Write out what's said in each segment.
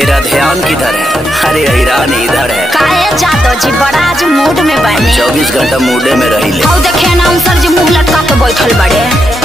तेरा ध्यान किधर है? अरे ईरान इधर है। काहे जादव जी बड़ा आज मूड में बने। चौबीस घंटा मूडे में रही ले। हौ देखे ना सर जी मुँह लटका के बैठल बड़े। है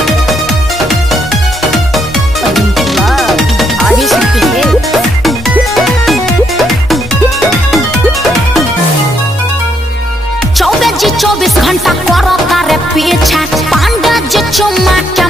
चौबीस घंटा करो तारे पीछा पांडा जी चुम्मा के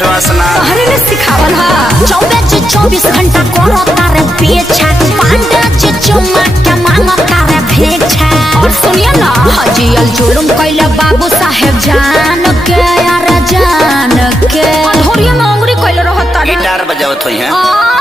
विश्वास ना। तोहरे ने सिखावल हा। चौबीस जी चौबीस घंटा कौन होता रे पीछा पांडा जी चुम्मा के मांगो तारे भेछा और सुनिए ना हजियल जुलम कैले बाबू साहेब जान के यार जान के। धोरिया मांगरी कैले रहत गिटार बजावत होई है।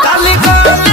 कैसे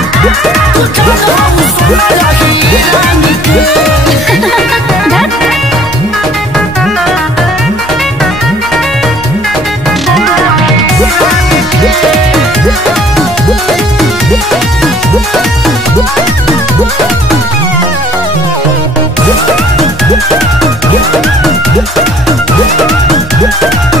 धत।